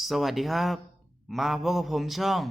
สวัสดีครับ มาพบกับผมช่อง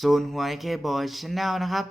ศูนย์หวยเคบอยชาแนลนะครับ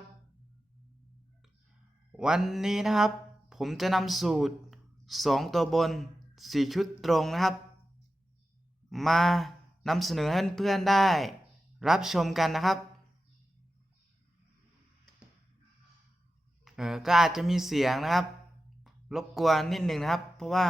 วันนี้นะครับ ผมจะนำสูตร 2 ตัวบน 4 ชุดตรงนะครับ มานำเสนอให้เพื่อนๆได้ รับชมกันนะครับเออก็อาจจะมีเสียงนะครับ รบกวนนิดหนึ่งนะครับ เพราะว่า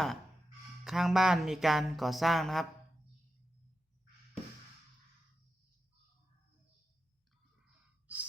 ข้างบ้านมีการก่อสร้างนะครับ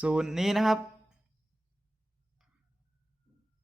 สูตรนี้นะครับ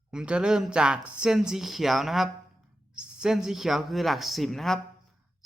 ผมจะเริ่มจากเส้นสีเขียวนะครับ เส้นสีเขียวคือหลักสิบนะครับ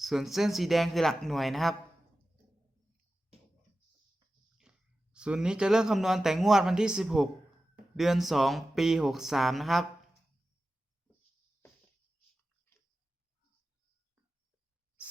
ส่วนเส้นสีแดงคือหลักหน่วยนะครับ สูตรนี้จะเริ่มคำนวณแต่งวดวันที่ 16 เดือน 2 ปี 63 นะครับ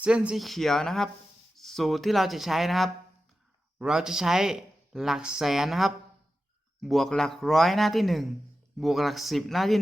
เส้นสีเขียวนะครับ สูตรที่เราจะใช้นะครับ เราจะใช้ หลักแสนนะครับ บวกหลักร้อยหน้าที่ 1 บวกหลักสิบหน้าที่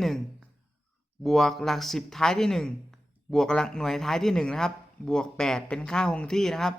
1 บวกหลักสิบท้ายที่ 1 บวกหลักหน่วยท้ายที่ 1 นะครับ บวก 8 เป็นค่าคงที่นะครับ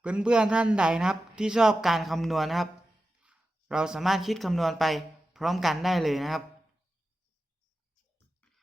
เพื่อนๆท่านใดนะครับที่ชอบการคำนวณนะครับ เราสามารถคิดคำนวณไปพร้อมกันได้เลยนะครับ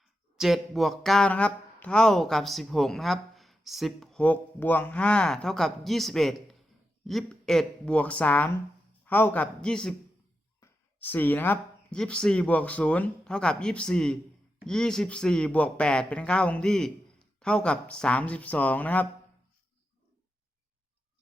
7บวก9นะครับ เท่ากับ 16 นะครับ 16บวก5เท่ากับ 21 21บวก3เท่ากับ24นะครับ24บวก0เท่ากับ24 24บวก8เป็นค่าคงที่เท่ากับ32นะครับ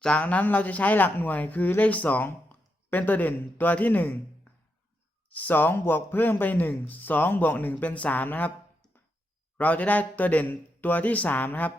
จากนั้นเราจะใช้หลักหน่วยคือเลข2เป็นตัวเด่นตัวที่1 2บวกเพิ่มไป1 2บวก1เป็น3นะครับ เราจะได้ตัวเด่นตัวที่3นะครับ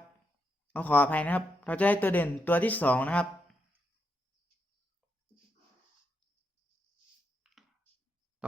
เราขออภัยนะครับ เราจะได้ตัวเด่นตัวที่2นะครับ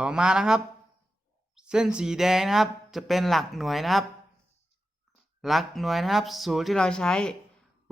ต่อมานะครับ เส้นสีแดงนะครับ จะเป็นหลักหน่วยนะครับ หลักหน่วยนะครับ สูตรที่เราใช้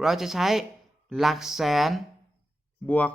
เราจะใช้หลักแสน บวก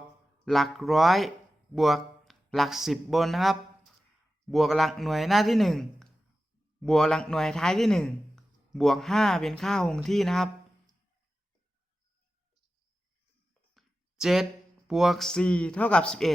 หลักร้อย บวกหลักสิบบนนะครับ บวกหลักหน่วยหน้าที่หนึ่งบวกหลักหน่วยท้ายที่หนึ่งบวกห้าเป็นค่าคงที่นะครับเจ็ดบวกสี่เท่ากับสิ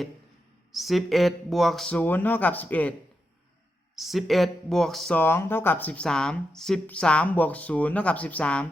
บเอ็ดสิบเอ็ดบวกศูนย์เท่ากับสิบเอ็ดสิบเอ็ดบวกสองเท่ากับสิบสามสิบสามบวกศูนย์เท่ากับสิบสาม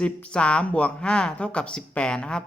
สิบสามบวกห้าเท่ากับสิบแปดนะครับ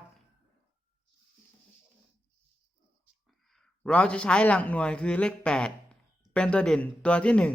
เราจะใช้หลักหน่วยคือเลขแปดเป็นตัวเด่นตัวที่หนึ่ง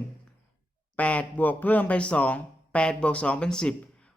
แปดบวกเพิ่มไปสองแปดบวกสองเป็นสิบ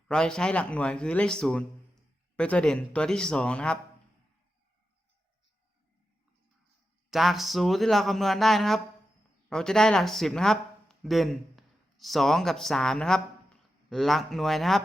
เราจะใช้หลักหน่วยคือเลขศูนย์เป็นตัวเด่นตัวที่สองนะครับ จากสูตรที่เราคำนวณได้นะครับ เราจะได้หลักสิบนะครับ เด่น 2 กับ 3 นะครับ หลักหน่วยนะครับ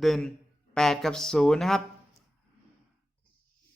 เด่น 8 กับ 0 นะครับ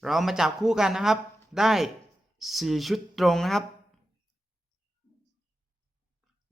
เรามาจับคู่กันนะครับ ได้ 4 ชุดตรงนะครับ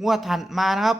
งวดถัดมานะครับ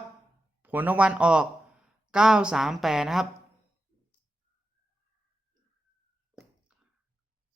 ผลรางวัลออก 938 นะครับ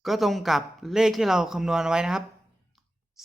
ก็ตรงกับเลขที่เราคำนวณไว้นะครับ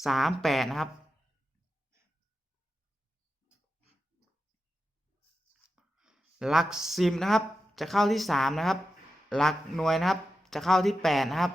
สามแปดนะครับหลักสิบนะครับ จะเข้าที่สามนะครับ หลักหน่วยนะครับ จะเข้าที่แปดนะครับ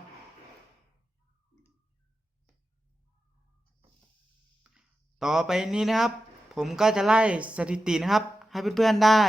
ต่อไปนี้นะครับ ผมก็จะไล่สถิตินะครับ ให้เพื่อนๆได้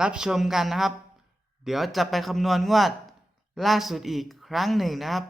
รับชมกันนะครับ เดี๋ยวจะไปคำนวณงวดล่าสุดอีกครั้งหนึ่งนะครับ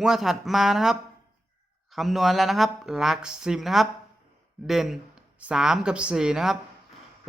งวดถัดมานะครับคำนวณแล้วนะครับ หลักสิบนะครับ เด่น 3 กับ 4 นะครับ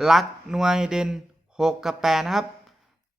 หลักหน่วยเด่น 6 กับ 8 นะครับ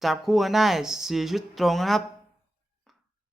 จับคู่กันได้ 4 ชุดตรงนะครับ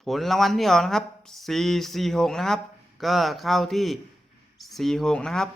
ผลรางวัลที่ออกนะครับ 4 4 6 นะครับ ก็เข้าที่ 4 6 นะครับ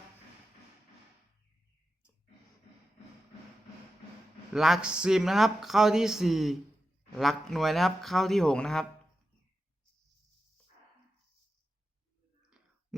หลักสิบนะครับ เข้าที่ 4 หลักหน่วยนะครับ เข้าที่ 6 นะครับ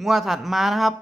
งวดถัดมานะครับ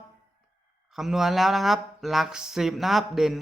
คำนวณแล้วนะครับ หลักสิบนะครับ เด่น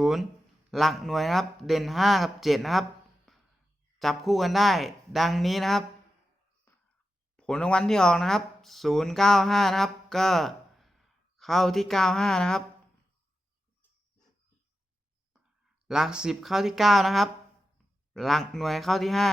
90หลักหน่วยนะครับ เด่น5กับ7นะครับ จับคู่กันได้ ดังนี้นะครับ ผลรางวัลที่ออกนะครับ095นะครับ ก็เข้าที่95นะครับ หลักสิบเข้าที่เก้านะครับ หลักหน่วยเข้าที่ห้า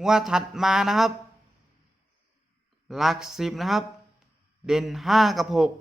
งวดถัดมานะครับ หลักสิบนะครับ เด่นห้ากับหก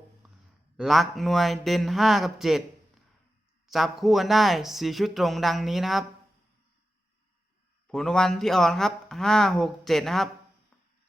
หลักหน่วยเด่นห้ากับเจ็ดจับคู่กันได้สี่ชุดตรงดังนี้นะครับ ผลวันที่ออกนครับห้าหกเจ็ดนะครับ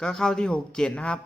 ก็เข้าที่หกเจ็ดนะครับ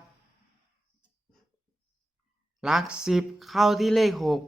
หลักสิบเข้าที่เลขหก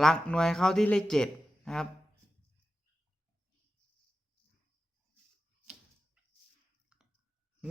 หลักหน่วยเข้าที่เลขเจ็ดนะครับ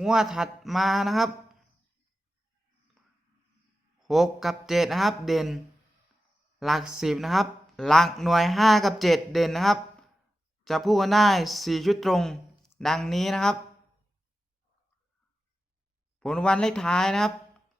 งวดถัดมานะครับหกกับเจ็ดนะครับ เด่น หลักสิบนะครับ หลักหน่วยห้ากับเจ็ดเด่นนะครับ จะพูดกันได้สี่ชุดตรงดังนี้นะครับ ผลวันเลขท้ายนะครับ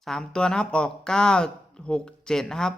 สามตัวนะครับออกเก้าหกเจ็ดนะครับ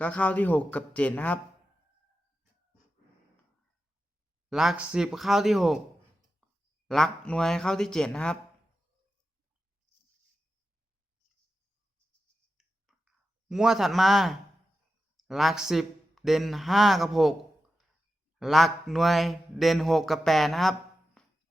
ก็เข้าที่หกกับเจ็ดนะครับ หลักสิบเข้าที่หกหลักหน่วยเข้าที่เจ็ดนะครับ งวดถัดมา หลักสิบเด่นห้ากับหกหลักหน่วยเด่นหกกับแปดนะครับ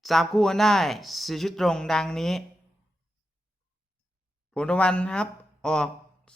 จับคู่กันได้สี่ชุดตรงดังนี้ ผลรางวัลนครับออก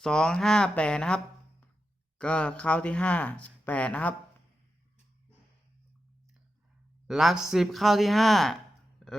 สองห้าแปดนะครับ ก็เข้าที่ห้าแปดนะครับหลักสิบเข้าที่ห้า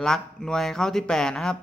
หลักหน่วยเข้าที่แปดนะครับ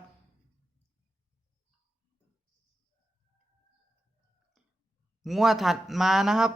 งวดถัดมานะครับ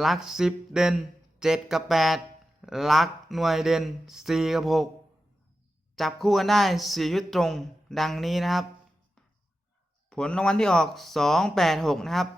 หลักสิบเด่นเจ็ดกับแปดหลักหน่วยเด่นสี่กับหกจับคู่กันได้สี่ชุดตรงดังนี้นะครับ ผลรางวัลที่ออกสองแปดหกนะครับ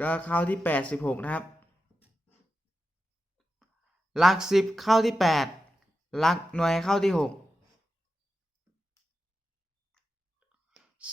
ก็เข้าที่แปดสิบหกนะครับ หลักสิบเข้าที่แปดหลักหน่วยเข้าที่หก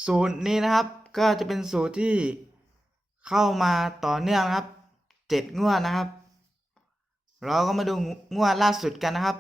สูตรนี้นะครับก็จะเป็นสูตรที่ เข้ามาต่อเนื่องนะครับเจ็ดงวดนะครับ เราก็มาดูงวดล่าสุดกันนะครับ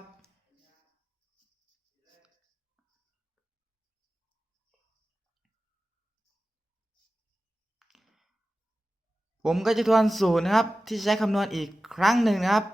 ผมก็จะทวนสูตรนะครับ ที่ใช้คำนวณอีกครั้งหนึ่งนะครับ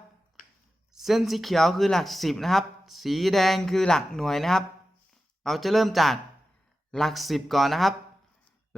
เส้นสีเขียวคือหลักสิบนะครับ สีแดงคือหลักหน่วยนะครับ เราจะเริ่มจากหลักสิบก่อนนะครับ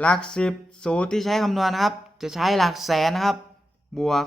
หลักสิบสูตรที่ใช้คำนวณนะครับ จะใช้หลักแสนนะครับ บวก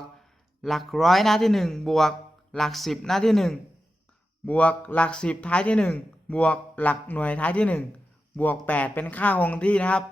หลักร้อยหน้าที่หนึ่งบวกหลักสิบหน้าที่หนึ่งบวกหลักสิบท้ายที่หนึ่งบวกหลักหน่วยท้ายที่หนึ่งบวกแปดเป็นค่าคงที่นะครับ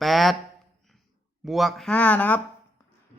แปดบวกห้านะครับ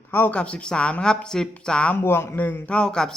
เท่ากับ 13 นะครับ 13 บวก 1 เท่ากับ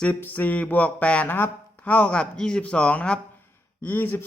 14 14 บวก 8 นะครับ เท่ากับ 22 นะครับ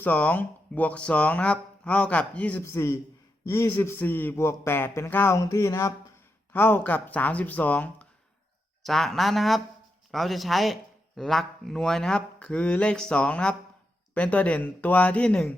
22 บวก 2 นะครับ เท่ากับ 24 24 บวก 8 เป็นค่าคงที่นะครับ เท่ากับ 32 จากนั้นนะครับ เราจะใช้หลักหน่วยนะครับ คือเลข 2 นะครับ เป็นตัวเด่นตัวที่ 1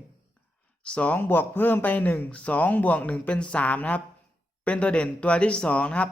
2 บวกเพิ่มไป 1 2 บวก 1 เป็น 3 นะครับ เป็นตัวเด่นตัวที่สองนะครับ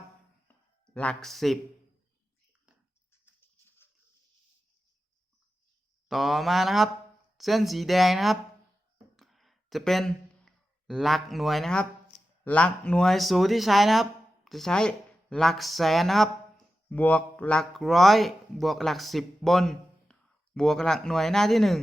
หลักสิบต่อมานะครับ เส้นสีแดงนะครับ จะเป็นหลักหน่วยนะครับ หลักหน่วยสูตรที่ใช้นะครับ จะใช้หลักแสนนะครับ บวกหลักร้อย บวกหลักสิบบน บวกหลักหน่วยหน้าที่หนึ่ง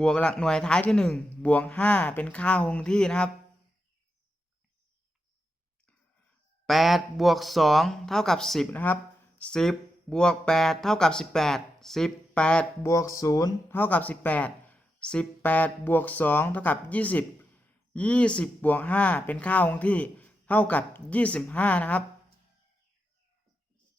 บวกหลักหน่วยท้ายที่หนึ่งบวกห้าเป็นค่าคงที่นะครับ8บวก2เท่ากับ10นะครับ10บวก8เท่ากับ18 18บวก0เท่ากับ18 18 บวก 2 เท่ากับ 20 20 บวก 5 เป็นค่าคงที่เท่ากับ 25 นะครับ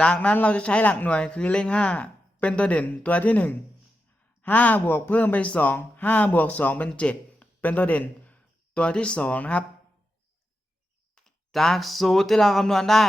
จากนั้นเราจะใช้หลักหน่วยคือเลข 5 เป็นตัวเด่นตัวที่ 1 5 บวกเพิ่มไป 2 5 บวก 2 เป็น 7 เป็นตัวเด่นตัวที่สองนะครับ จากสูตรที่เราคำนวณได้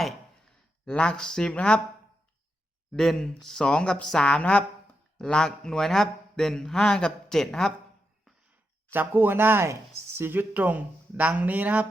หลักสิบนะครับ เด่นสองกับสามนะครับ หลักหน่วยนะครับ เด่นห้ากับเจ็ดนะครับ จับคู่กันได้สี่ชุดตรงดังนี้นะครับ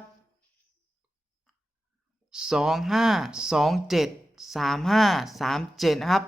สองห้าสองเจ็ดสามห้าสามเจ็ดนะครับ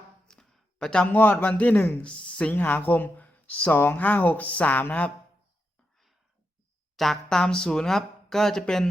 ประจำงวดวันที่หนึ่งสิงหาคมสองห้าหกสามนะครับ จากตามศูนย์ครับก็จะเป็น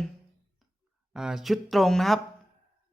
ชุดตรงนะครับ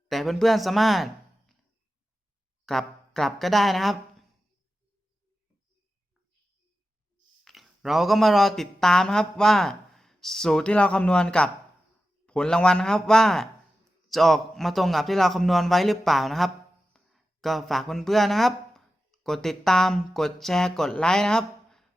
แต่เพื่อนๆสามารถ กลับกลับก็ได้นะครับ เราก็มารอติดตามครับว่า สูตรที่เราคำนวณกับผลรางวัลนะครับว่าจะออกมาตรงกับที่เราคำนวณไว้หรือเปล่านะครับ ก็ฝากเพื่อนๆนะครับ กดติดตาม กดแชร์ กดไลค์นะครับ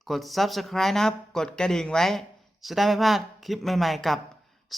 กด Subscribe นะครับ กดกระดิ่งไว้ จะได้ไม่พลาดคลิปใหม่ๆกับ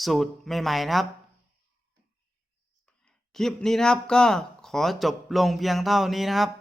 สูตรใหม่ๆนะครับ คลิปนี้นะครับก็ขอจบลงเพียงเท่านี้นะครับ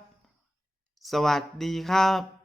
สวัสดีครับ